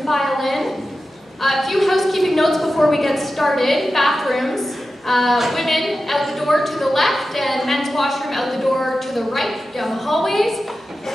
can file in. A few housekeeping notes before we get started. Bathrooms. Uh, women out the door to the left and men's washroom out the door to the right down the hallways.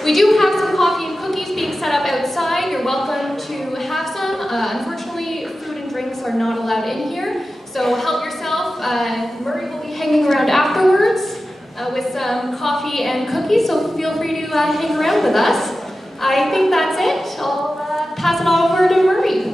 We do have some coffee and cookies being set up outside. You're welcome to have some. Uh, unfortunately, food and drinks are not allowed in here, so help yourself. Uh, Murray will be hanging around afterwards uh, with some coffee and cookies, so feel free to uh, hang around with us. I think that's it. I'll uh, pass it over to Murray.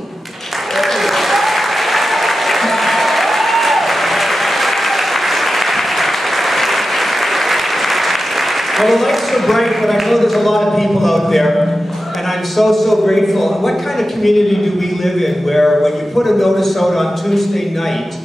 Well, the lights are bright, but I know there's a lot of people out there, and I'm so, so grateful. What kind of community do we live in where when you put a notice out on Tuesday night,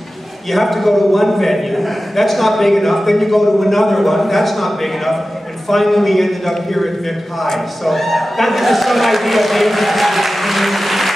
you have to go to one venue, that's not big enough, then you go to another one, that's not big enough, and finally we ended up here at Vic High. So that gives us some idea of the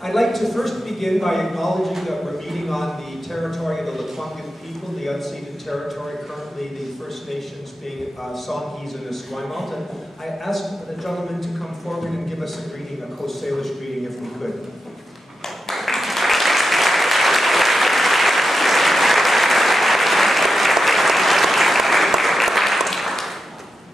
I'd like to first begin by acknowledging that we're meeting on the territory of the Lekwungen people, the unceded territory, currently the First Nations being uh, Songhees and Esquimalt. And I ask the gentleman to come forward and give us a greeting, a Coast Salish greeting if we could.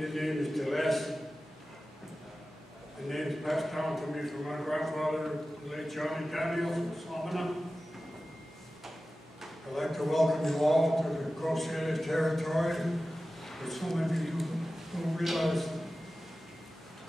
Indian name is Deles. The name is passed down to me from my grandfather, the late Johnny Daniel Salmona. I'd like to welcome you all to the Coast Salish territory, which so many of you don't realize.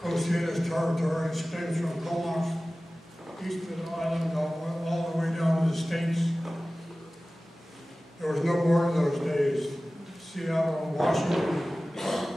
Coast Salish territory extends from Comox east of the island, all, all the way down to the States. There was no war in those days. Seattle and Washington,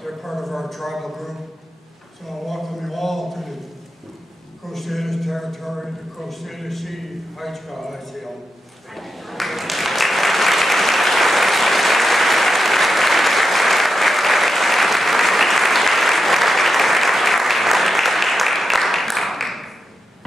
they're part of our tribal group. So I welcome you all to the Coast Salish territory, the Coast Salish Sea, Haichka, ICL.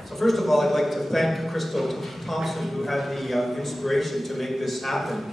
So first of all, I'd like to thank Crystal Thompson, who had the uh, inspiration to make this happen.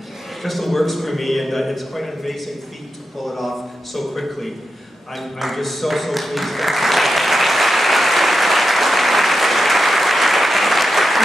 Crystal works for me, and uh, it's quite an amazing feat to pull it off so quickly. I'm, I'm just so, so pleased.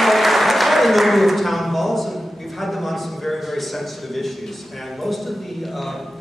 I've had a number of town halls, and we've had them on some very, very sensitive issues, and most of the uh,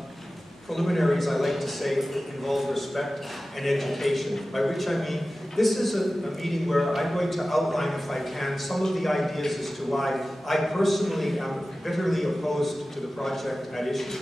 preliminaries, I like to say, involve respect and education, by which I mean this is a, a, meeting where I'm going to outline, if I can, some of the ideas as to why I personally am bitterly opposed to the project at issue.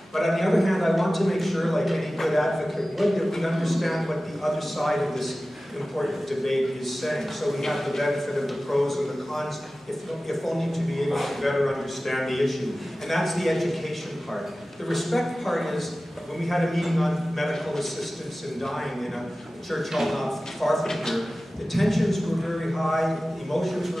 But on the other hand, I want to make sure, like any good advocate would, that we understand what the other side of this important debate is saying. So we have the benefit of the pros and the cons, if, if only to be able to better understand the issue. And that's the education part. The respect part is, when we had a meeting on medical assistance in dying in a church hall not far from here, the tensions were very high, the emotions were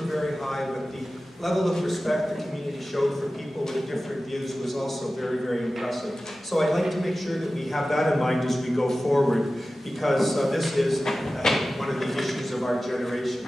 very high, but the level of respect the community showed for people with different views was also very, very impressive. So I'd like to make sure that we have that in mind as we go forward, because uh, this is uh, one of the issues of our generation.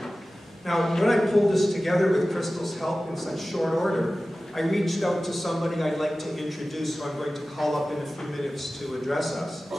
Now, when I pulled this together with Crystal's help in such short order, I reached out to somebody I'd like to introduce, who I'm going to call up in a few minutes to address us.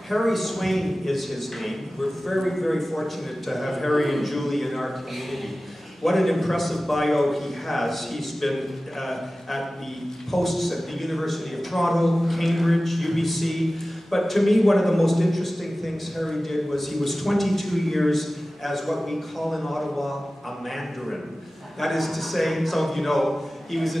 Harry Swain is his name. We're very, very fortunate to have Harry and Julie in our community. What an impressive bio he has. He's been uh, at the posts at the University of Toronto, Cambridge, UBC. But to me, one of the most interesting things Harry did was he was 22 years as what we call in Ottawa a mandarin. That is to say, some of you know, he was a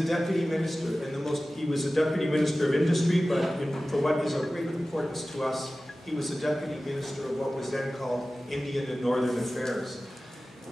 deputy minister, and the most he was a deputy minister of industry, but in, for what is of great importance to us, he was a deputy minister of what was then called Indian and Northern Affairs.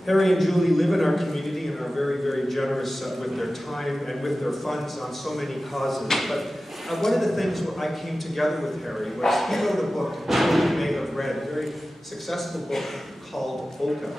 Harry and Julie live in our community and are very, very generous with their time and with their funds on so many causes. But uh, one of the things where I came together with Harry was he wrote a book, you may have read, a very successful book called Oka.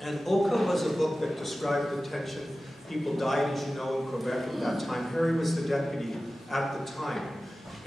And Oka was a book that described the tension. People died, as you know, in Quebec at that time. Harry was the deputy at the time.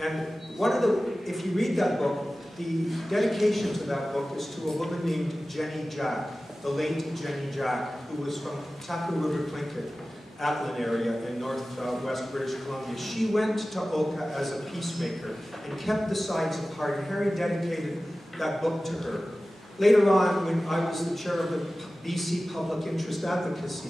And one of the, if you read that book, the dedication to that book is to a woman named Jenny Jack, the late Jenny Jack, who was from Taku River Tlingit, Atlin area in northwest uh, British Columbia. She went to Oka as a peacemaker and kept the sides apart. Harry dedicated that book to her. Later on, when I was the chair of the BC Public Interest Advocacy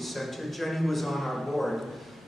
Center, Jenny was on our board.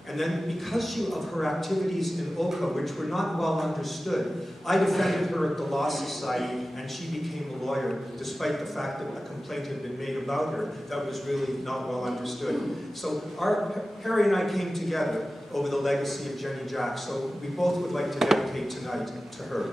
And then because she, of her activities in Oka, which were not well understood, I defended her at the Law Society and she became a lawyer, despite the fact that complaint had been made about her that was really not well understood. So our, Harry and I came together over the legacy of Jenny Jack, so we both would like to dedicate tonight to her.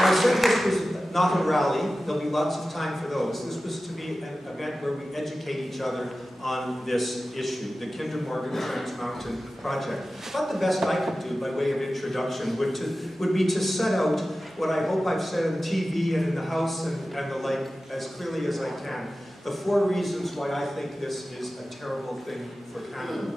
I said this was not a rally. There'll be lots of time for those. This was to be an event where we educate each other on this issue, the Kinder Morgan Trans Mountain Project. But the best I could do by way of introduction would, to, would be to set out what I hope I've said on TV and in the House and, and the like as clearly as I can. The four reasons why I think this is a terrible thing for Canada.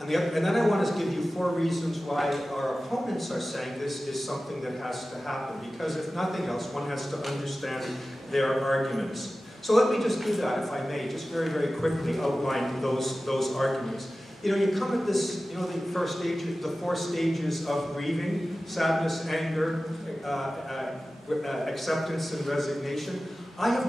And, the, and, then I want to give you four reasons why our opponents are saying this is something that has to happen. Because if nothing else, one has to understand their arguments. So let me just do that, if I may, just very, very quickly outline those, those arguments. You know, you come at this, you know, the first stage, the four stages of grieving, sadness, anger, uh, uh, uh, acceptance, and resignation. I have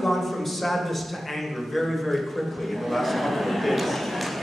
gone from sadness to anger very, very quickly in the last couple of days.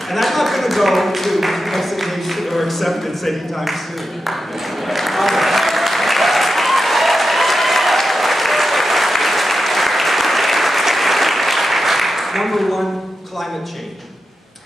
And I'm not going to go to resignation or acceptance anytime soon. Um, Number one, climate change.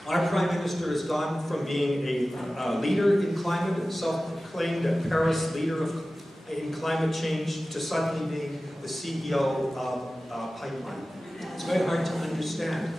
Our Prime Minister has gone from being a uh, leader in climate, self-proclaimed a Paris leader of, in climate change, to suddenly being the CEO of uh, Pipeline. It's very hard to understand.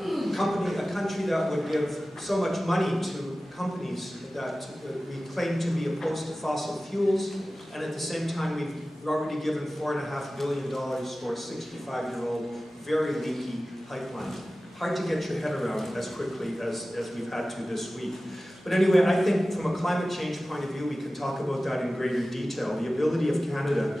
Company, a country that would give so much money to companies that we claim to be opposed to fossil fuels, and at the same time we've already given four and a half billion dollars for a 65-year-old, very leaky pipeline. Hard to get your head around as quickly as, as we've had to this week. But anyway, I think from a climate change point of view, we can talk about that in greater detail. The ability of Canada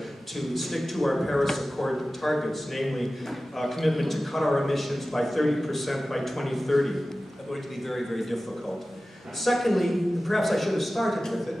to stick to our Paris Accord targets, namely uh, commitment to cut our emissions by 30% by 2030, are going to be very, very difficult. Secondly, perhaps I should have started with it,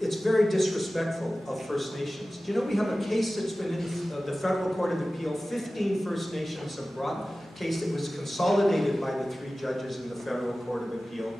it's very disrespectful of First Nations. Do you know we have a case that's been in the Federal Court of Appeal, 15 First Nations have brought a case that was consolidated by the three judges in the Federal Court of Appeal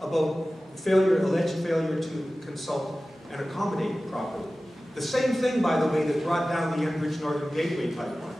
about failure, alleged failure to consult and accommodate properly. The same thing, by the way, that brought down the Enbridge Northern Gateway pipeline.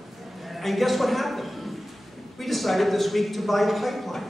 And guess what happened? We decided this week to buy a pipeline.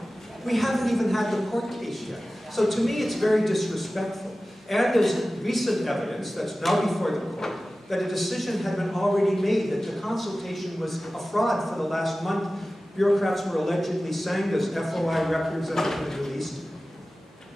We haven't even had the court case yet. So to me, it's very disrespectful. And there's recent evidence that's now before the court that a decision had been already made, that the consultation was a fraud for the last month. Bureaucrats were allegedly saying there's FOI records that have been released.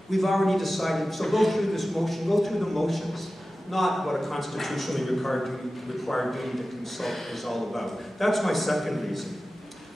We've already decided, so go through this motion, go through the motions, not what a constitutionally required duty, required duty to consult is all about. That's my second reason.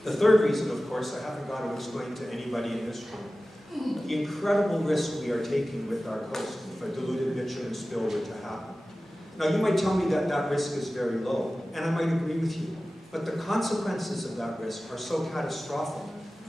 The third reason, of course, I haven't got to explain to anybody in this room the incredible risk we are taking with our coast if a diluted bitumen spill were to happen. Now, you might tell me that that risk is very low, and I might agree with you, but the consequences of that risk are so catastrophic.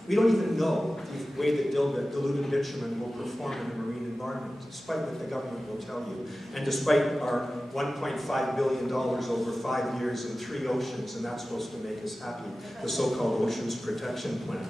We don't even know the way that diluted bitumen will perform in a marine environment, despite what the government will tell you, and despite our $1.5 billion over five years in three oceans, and that's supposed to make us happy, the so-called Oceans Protection Plan.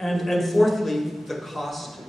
And, and fourthly, the cost.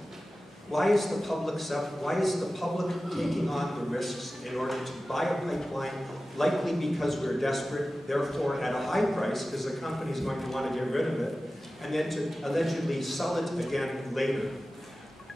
Why is the public why is the public taking on the risks in order to buy a pipeline, likely because we're desperate, therefore at a high price, because the company is going to want to get rid of it, and then to allegedly sell it again later?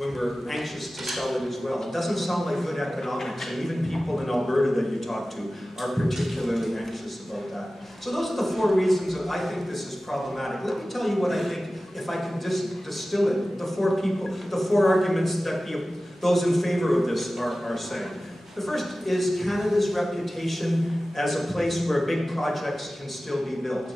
when we're anxious to sell it as well. It doesn't sound like good economics, and even people in Alberta that you talk to are particularly anxious about that. So those are the four reasons that I think this is problematic. Let me tell you what I think, if I can just distill it, the four people, the four arguments that the, those in favor of this are, are saying. The first is Canada's reputation as a place where big projects can still be built.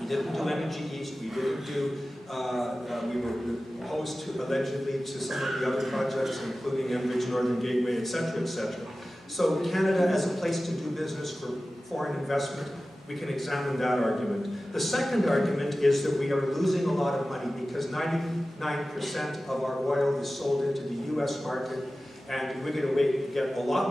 We didn't do Energy East, we didn't do, uh, uh, we were opposed to allegedly to some of the other projects, including Enbridge, Northern Gateway, et cetera, et cetera. So Canada as a place to do business for foreign investment, we can examine that argument. The second argument is that we are losing a lot of money because 99% of our oil is sold into the US market and we're going to wait, get a lot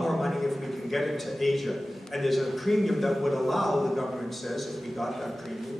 more money if we can get into Asia. And there's a premium that would allow, the government says, if we got that premium,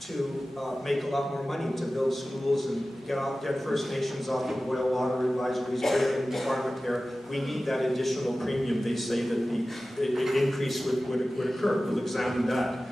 to uh, make a lot more money to build schools and get, off, get First Nations off the boil water advisories, in pharmacare. We need that additional premium. They say that the i- increase would, would, would occur. We'll examine that.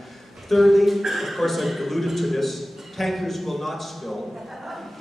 Thirdly, of course, I've alluded to this, tankers will not spill.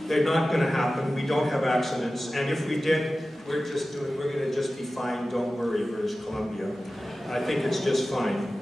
They're not going to happen. We don't have accidents. And if we did, we're just doing, we're going to just be fine. Don't worry, British Columbia. I think it's just fine.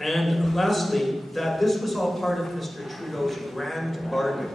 And lastly, that this was all part of Mr. Trudeau's grand bargain,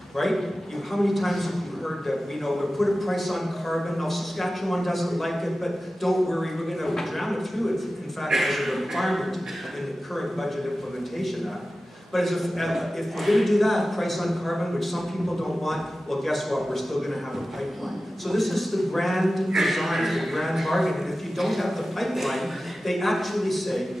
right? You, how many times have you heard that we know we put a price on carbon? Now Saskatchewan doesn't like it, but don't worry, we're going to jam it through it. In fact, as a requirement in the current Budget Implementation Act. But if, uh, if we're going to do that, price on carbon, which some people don't want, well, guess what? We're still going to have a pipeline. So this is the grand design, the grand bargain. And if you don't have the pipeline, they actually say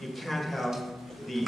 you can't have the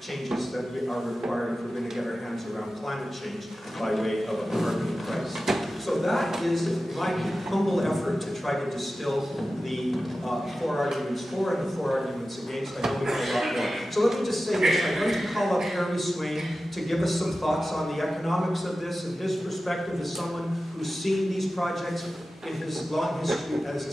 changes that are required if we're going to get our hands around climate change by way of a carbon price. So that is my humble effort to try to distill the uh, four arguments for and the four arguments against. I know we have a lot more. So let me just say this. I'm going to call up Harry Swain to give us some thoughts on the economics of this and his perspective as someone who's seen these projects in his long history as a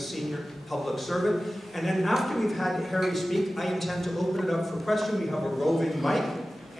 senior public servant. And then after we've had Harry speak, I intend to open it up for question. We have a roving mic,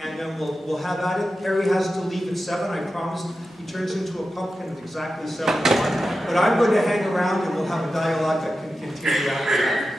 and then we'll, we'll have at it. Harry has to leave at seven. I promised he turns into a pumpkin at exactly seven o'clock. But I'm going to hang around and we'll have a dialogue that can continue after that.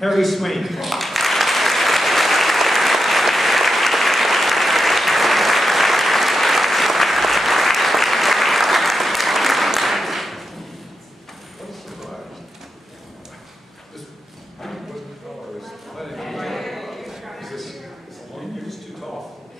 Harry Swain. You're just too tall.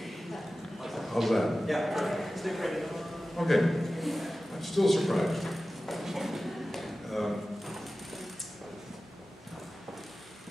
How's that? Yeah, stick right in. Okay, I'm still surprised. Um,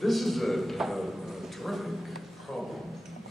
This is a a- a terrific problem.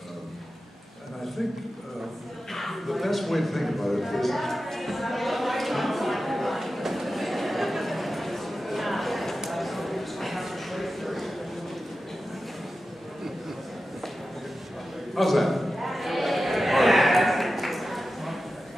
Um, And I think uh, the best way to think about it is, how's that?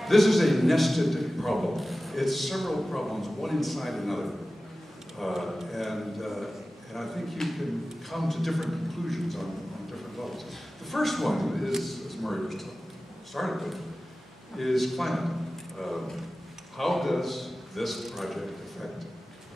This is a nested problem. It's several problems, one inside another. Uh, and, uh, and I think you can come to different conclusions on, on different levels. The first one is, as Murray just started with, is climate. Um, how does this project affect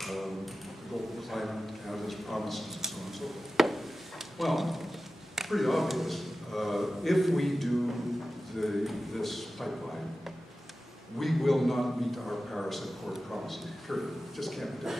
um, the global climate, does promises and so on and so forth? Well, pretty obvious. Uh, if we do the, this pipeline, we will not meet our Paris Accord promises, period. Just can't do it.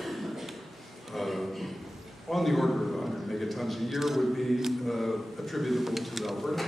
Uh, on the order of 100 megatons a year would be uh, attributable to Alberta.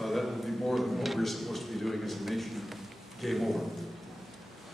Uh, that would be more than what we're supposed to be doing as a nation. Game over.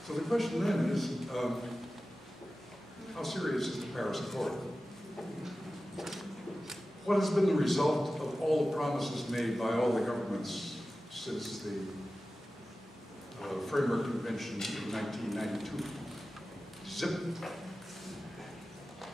So the question then is, um, how serious is the Paris Accord? What has been the result of all the promises made by all the governments since the uh, Framework Convention in 1992? Zip.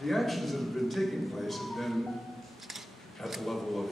The actions that have been taking place have been at the level of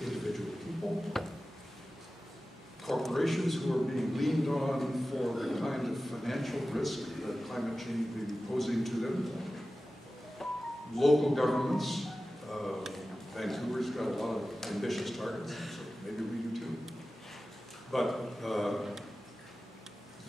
individual people, corporations who are being leaned on for the kind of financial risk that climate change be posing to them, local governments, uh, Vancouver's got a lot of ambitious targets, so maybe we do too. But uh,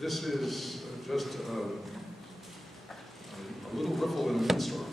this is just a little riffle in a windstorm.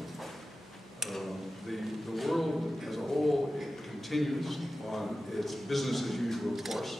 Um, The, the world as a whole continues on its business as usual course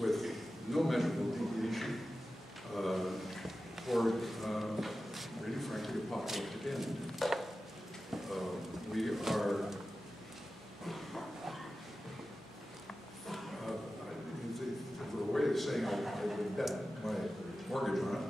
with no measurable deviation uh, toward, uh, really frankly, apocalyptic end. Uh, We are, were a way of saying I would bet my mortgage on it,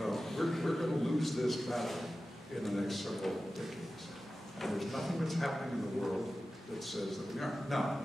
uh, we're, we're going to lose this battle in the next several decades. And there's nothing that's happening in the world that says that we aren't. Now,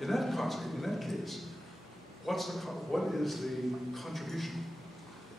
in that in that case, what's the, what is the contribution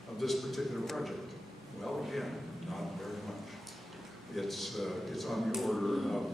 of this particular project? Well, again, not very much. It's, uh, it's on the order of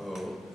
uh,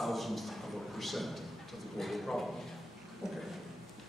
thousandth of a percent to the global problem. Okay,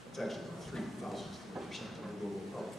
it's actually about three thousandths of a percent of the global problem.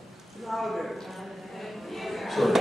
Louder. Sorry.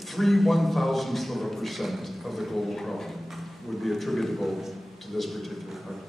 Three one thousandths of a percent of the global problem would be attributable to this particular pipeline.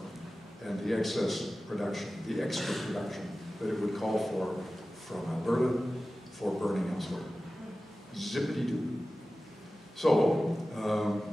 And the excess production, the extra production that it would call for from Alberta for burning elsewhere. Zippity-doo. So, um,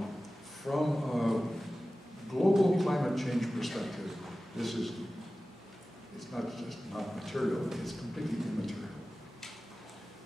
from a global climate change perspective, this is it's not just not material, it's completely immaterial.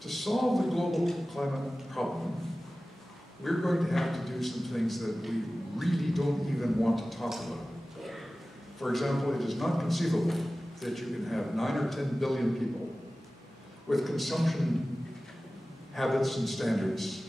To solve the global climate problem, we're going to have to do some things that we really don't even want to talk about. For example, it is not conceivable that you can have nine or 10 billion people with consumption habits and standards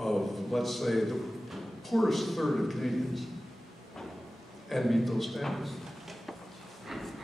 of, let's say, the poorest third of Canadians and meet those standards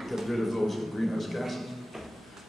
get rid of those greenhouse gases.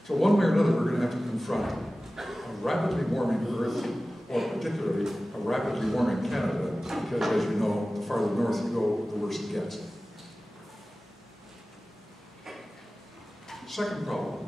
So one way or another, we're going to have to confront a rapidly warming Earth, or particularly a rapidly warming Canada, because as you know, the farther north you go, the worse it gets. Second problem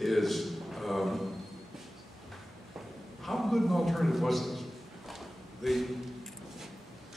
is um, how good an alternative was this? The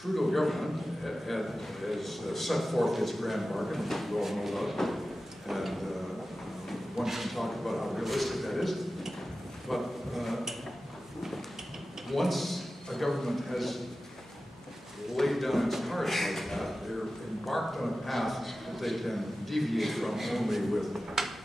Trudeau government had, had, has uh, set forth its grand bargain, you all know about, and uh, one can talk about how realistic that is. But uh, once a government has laid down its cards like that, they're embarked on a path that they can deviate from only with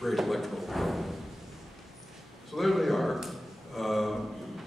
great electoral power. So there they are. Uh,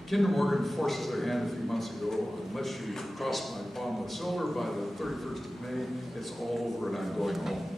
Kinder Morgan forces their hand a few months ago, unless you cross my palm with silver by the 31st of May, it's all over and I'm going home.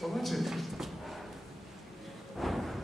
Well, that's interesting.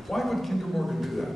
Why would Kinder Morgan do that?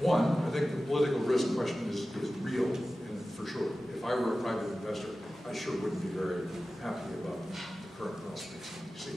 One, I think the political risk question is, is real, and for sure. If I were a private investor, I sure wouldn't be very happy about the current prospects in BC.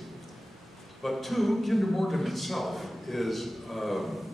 But two, Kinder Morgan itself is um,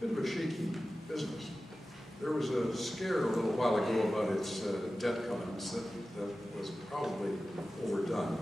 bit of a shaky business. There was a scare a little while ago about its uh, debt covenants that, that was probably overdone.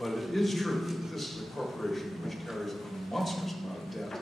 But it is true that this is a corporation which carries a monstrous amount of debt,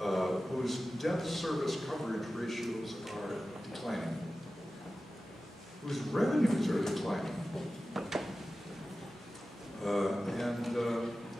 uh, whose debt service coverage ratios are declining, whose revenues are declining, uh, and uh,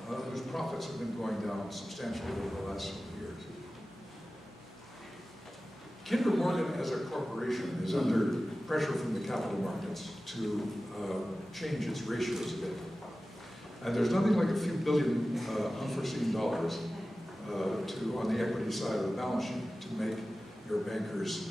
uh, whose profits have been going down substantially over the last several years. Kinder Morgan as a corporation is under pressure from the capital markets to uh, change its ratios a bit. And there's nothing like a few billion uh, unforeseen dollars uh, to, on the equity side of the balance sheet to make your bankers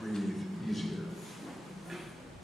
breathe easier.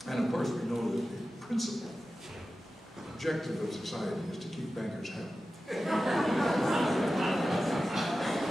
And of course, we know that the principal objective of society is to keep bankers happy.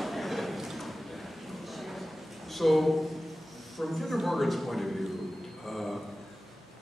So, from Kinder Morgan's point of view, uh,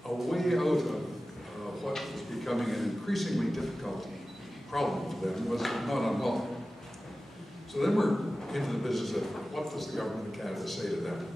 a way out of uh, what was becoming an increasingly difficult problem for them was not unwelcome. So then we're into the business of what does the government of Canada say to them?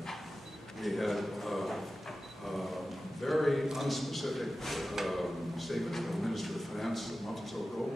We had uh, uh, very unspecific um, statement from the Minister of Finance a month or so ago.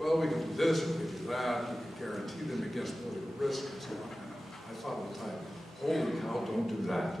Well, we can do this, we can do that, we can guarantee them against political risk and so on. I thought at the time, holy cow, don't do that.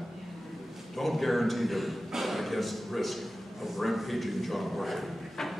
Don't guarantee them against the risk of rampaging John Marshall.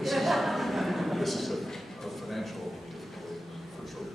This is, this is a, a financial financial difficulty for sure.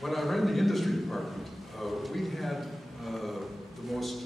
When I ran the industry department, uh, we had uh, the most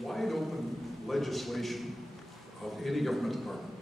wide open legislation of any government department.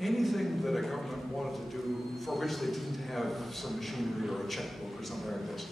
Anything that a government wanted to do for which they didn't have some machinery or a checkbook or something like this,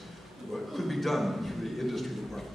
what could be done through the industry department.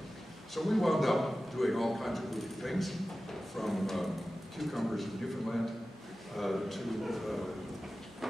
So we wound up doing all kinds of goofy things, from uh, cucumbers in Newfoundland uh, to uh, uh,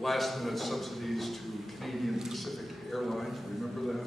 last minute subsidies to Canadian Pacific Airlines, remember that?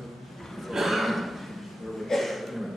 Anyway,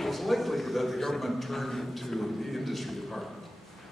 It's likely that the government turned to the industry department.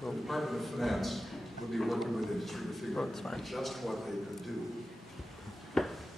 The Department of Finance would be working with industry to figure out just what they could do.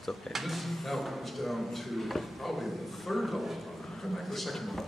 It's okay. This now comes down to probably the third level problem, the second one.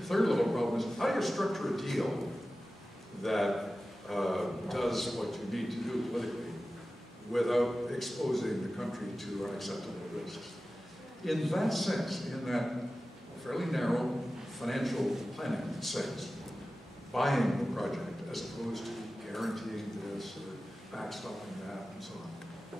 The third level problem is how do you structure a deal that uh, does what you need to do politically without exposing the country to unacceptable risks? In that sense, in that fairly narrow financial planning sense, buying the project as opposed to guaranteeing this or backstopping that and so on,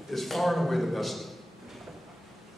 is far and away the best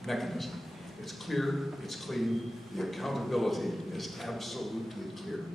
mechanism. It's clear, it's clean, the accountability is absolutely clear.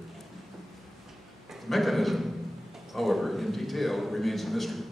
The mechanism, however, in detail, remains a mystery.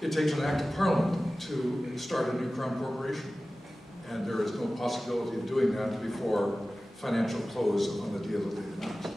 It takes an act of parliament to start a new crown corporation, and there is no possibility of doing that before financial close on the deal that they announced.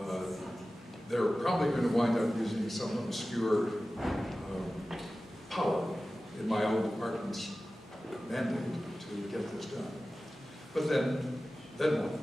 Uh, They're probably going to wind up using some obscure in my own department's mandate to get this done. But then, then what?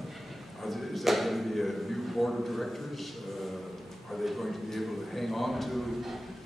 There- Is there going to be a new board of directors? Uh, Are they going to be able to hang on to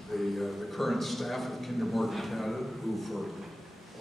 the, uh, the current staff of Kinder Morgan Canada, who for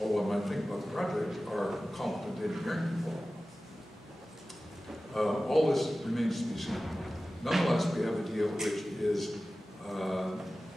all I might think about the project, are competent engineering people? Uh, All this remains to be seen. Nonetheless, we have a deal which is uh,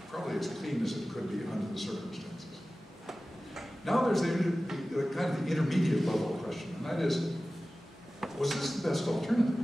probably as clean as it could be under the circumstances. Now there's the, the kind of the intermediate level question, and that is, was this the best alternative?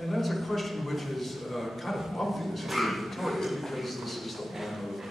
And that's a question which is uh, kind of obvious here in Victoria because this is the home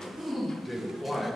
of David Black,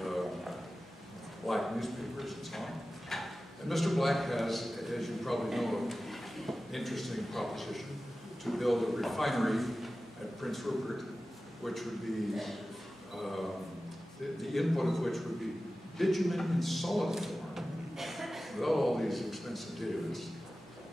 uh, Black newspapers and so on. And Mr. Black has, as you probably know, an interesting proposition to build a refinery at Prince Rupert, which would be, um, the, the input of which would be bitumen in solid form, without all these expensive derivatives,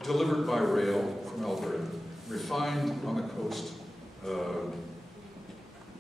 delivered by rail from Alberta, refined on the coast uh,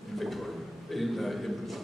in Victoria, in, uh, in Rupert,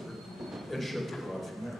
and shipped abroad from there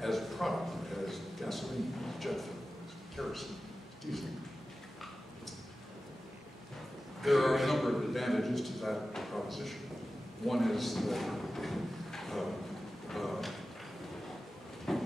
as product, as gasoline, jet fuel, as kerosene, diesel. There are a number of advantages to that proposition. One is that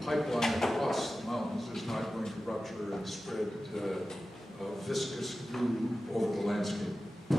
pipeline across the mountains is not going to rupture and spread uh, uh, viscous goo over the landscape. Uh,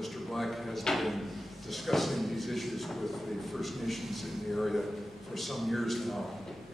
Mr. Black has been discussing these issues with the First Nations in the area for some years now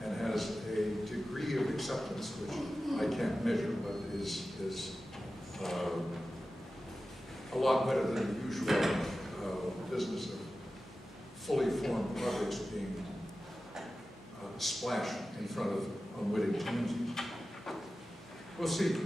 and has a degree of acceptance, which I can't measure, but is, is uh, a lot better than the usual uh, business of fully formed projects being uh, splashed in front of unwitting communities. We'll see.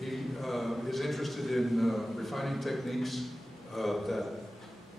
He uh, is interested in uh, refining techniques uh, that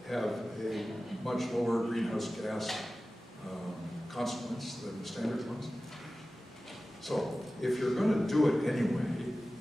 have a much lower greenhouse gas um, consequence than the standard ones. So if you're going to do it anyway,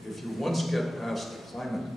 if you once get past the climate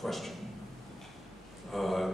question, uh,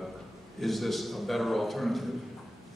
is this a better alternative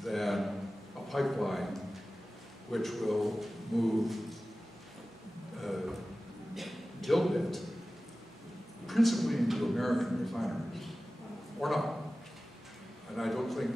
than a pipeline which will move uh, dilbit principally into American refineries, or not? And I don't think,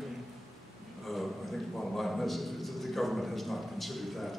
uh, I think the bottom line this is that the government has not considered that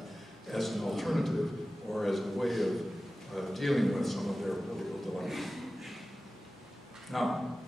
as an alternative or as a way of uh, dealing with some of their political dilemmas. Now,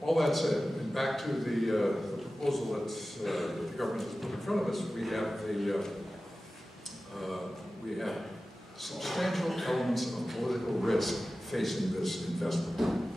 all that said, and back to the, uh, the proposal that's, uh, that the government has put in front of us, we have the, uh, uh, we have substantial elements of political risk facing this investment.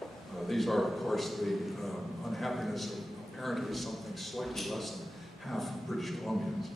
Uh, These are, of course, the um, unhappiness of apparently something slightly less than half British Columbians.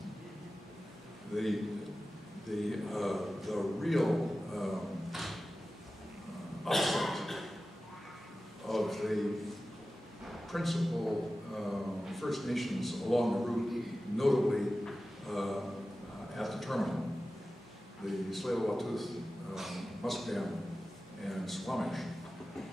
The, the, uh, the real um, upset of the principal First Nations along the route, notably uh, uh, at the terminal, the Tsleil-Waututh, um, Musqueam, and Squamish,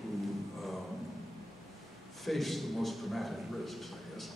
who um, face the most dramatic risks, I guess.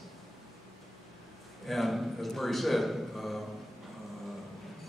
And as Murray said, uh,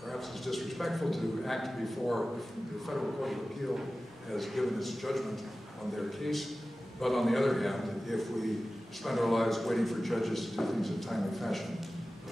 perhaps it's disrespectful to act before the Federal Court of Appeal has given its judgment on their case. But on the other hand, if we spend our lives waiting for judges to do things in timely fashion,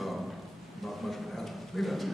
um, not much will happen. Maybe that's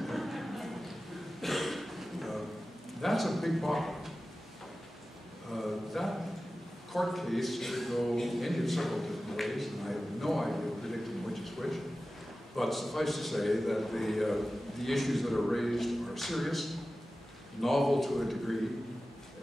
uh, That's a big problem. Uh, that court case could go any of several different ways, and I have no idea predicting which is which. But suffice to say that the, uh, the issues that are raised are serious, novel to a degree,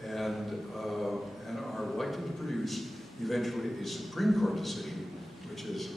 and, uh, and are likely to produce eventually a Supreme Court decision, which is,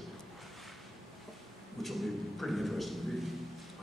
which will be pretty interesting to read.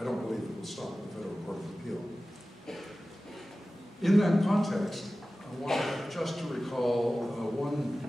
I don't believe it will stop at the Federal Court of Appeal. In that context, I want just to recall uh, one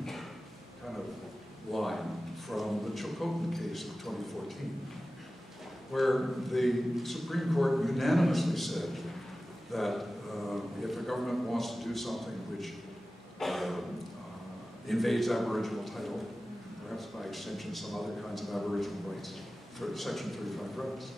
kind of line from the Chilcotin case of 2014, where the Supreme Court unanimously said that uh, if a government wants to do something which uh, invades Aboriginal title, perhaps by extension some other kinds of Aboriginal rights, for Section 35 rights,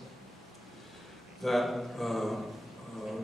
that uh, uh,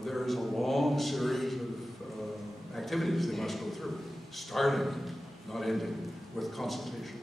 there is a long series of uh, activities they must go through, starting, not ending, with consultation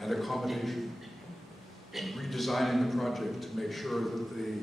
and accommodation, redesigning the project to make sure that the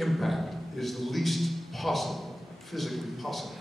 impact is the least possible, physically possible,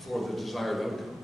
for the desired outcome.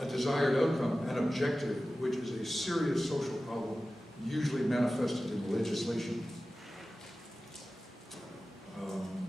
A desired outcome, an objective, which is a serious social problem, usually manifested in legislation. Um,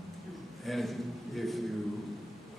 and if, if you,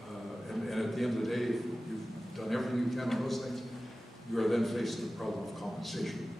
uh, and, and at the end of the day, if you've done everything you can on those things, you are then faced with the problem of compensation,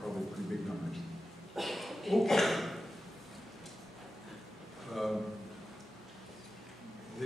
probably pretty big numbers. Okay. Um,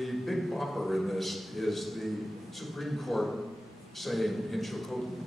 the big whopper in this is the Supreme Court saying in Chilcotin,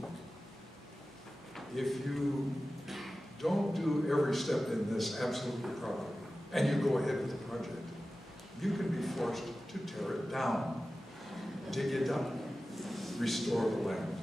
if you don't do every step in this absolutely properly, and you go ahead with the project, you can be forced to tear it down, dig it up, restore the land.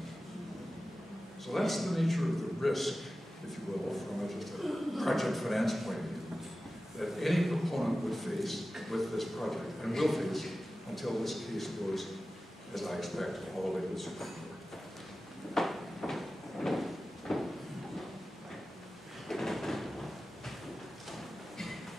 So that's the nature of the risk, if you will, from a, just a project finance point of view, that any proponent would face with this project, and will face until this case goes, as I expect, all the way to the Supreme Court.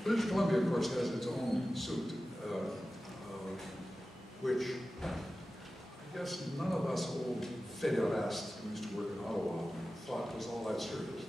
British Columbia, of course, has its own suit, uh, uh, which I guess none of us old federalists who used to work in Ottawa thought was all that serious.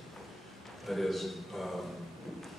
That is, uh,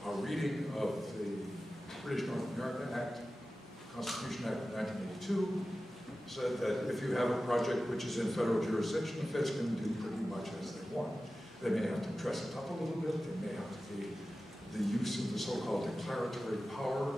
our reading of the British North America Act, Constitution Act of 1982, said that if you have a project which is in federal jurisdiction, the feds can do pretty much as they want. They may have to dress it up a little bit, they may have to be the use of the so-called declaratory power,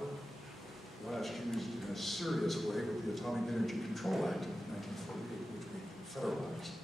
last used in a serious way with the Atomic Energy Control Act of 1948, which we federalized.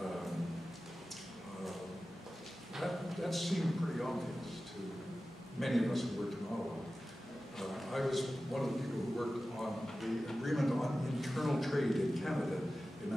Um, that, that seemed pretty obvious to many of us who worked in Ottawa. Uh, I was one of the people who worked on the agreement on internal trade in Canada in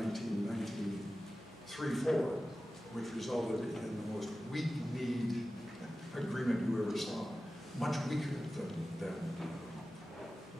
1993-4, which resulted in the most weak-kneed agreement you ever saw, much weaker than, than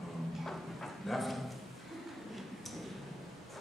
um, NAFTA.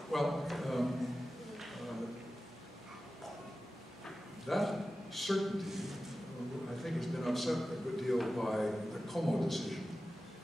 Well, um, uh, that certainty, I think, has been upset a good deal by the Comeau decision.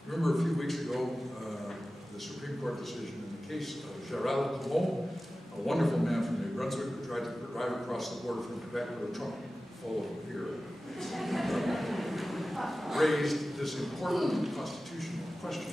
Remember a few weeks ago, uh, the Supreme Court decision in the case of Gérald Comeau, a wonderful man from New Brunswick who tried to drive across the border from Quebec with a trunk full of beer raised this important constitutional question.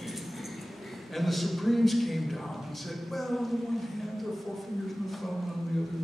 And the Supremes came down and said, well, on the one hand, there are four fingers and a thumb, and on the other,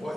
boy.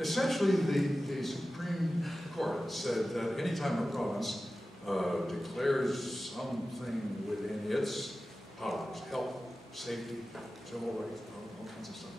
Essentially, the, the Supreme Court said that anytime a province uh, declares something within its powers, health, safety, civil rights, all, all kinds of stuff,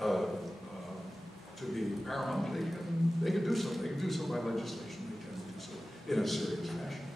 uh, uh, to be paramount, they can, they can do so. They can do so by legislation. They can do so in a serious fashion.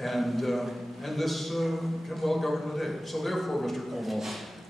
And, uh, and this uh, can well govern the day. So therefore, Mr. Comeau,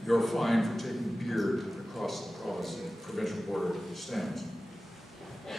you're fined for taking beer across the province, provincial border stands.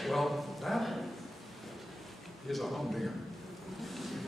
Well, that is a humdinger.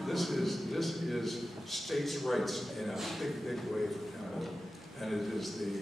This is, this is states' rights in a big, big way for Canada. And it is the,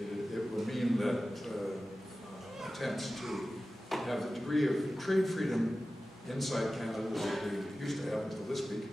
it, it would mean that uh, attempts to have the degree of trade freedom inside Canada that we used to have until this week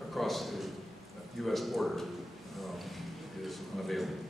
across the U.S. border um, is unavailable.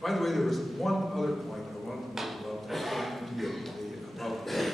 By the way, there was one other point I wanted to make about that idea, the- about the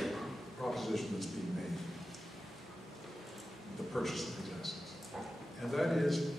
proposition that's being made, the purchase of these assets. And that is,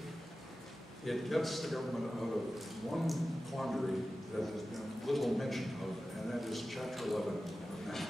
it gets the government out of one quandary that has been little mention of, and that is Chapter 11 of NAFTA.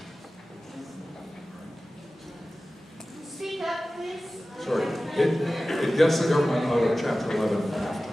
Speak up, please. Sorry, it, it gets the government out of Chapter 11 of NAFTA.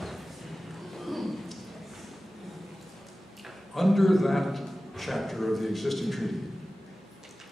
Under that chapter of the existing treaty,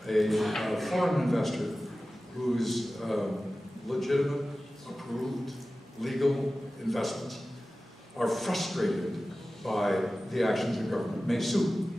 a, foreign investor whose uh, legitimate, approved, legal investments are frustrated by the actions of government may sue.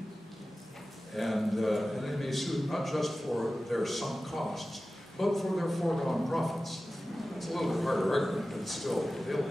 And, uh, and they may sue not just for their sunk costs, but for their foregone profits. It's a little bit harder argument, but it's still available.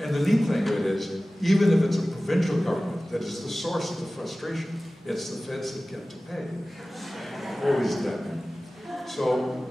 And the neat thing of it is, even if it's a provincial government that is the source of the frustration, it's the feds that get to pay. Always that. So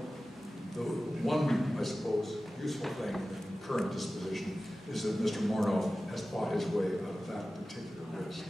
the one, I suppose, useful thing in current disposition is that Mr. Morneau has bought his way out of that particular risk.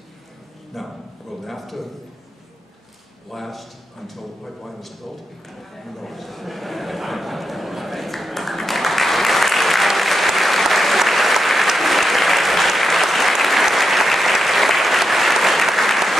Now, will NAFTA last until the pipeline is built? Who knows?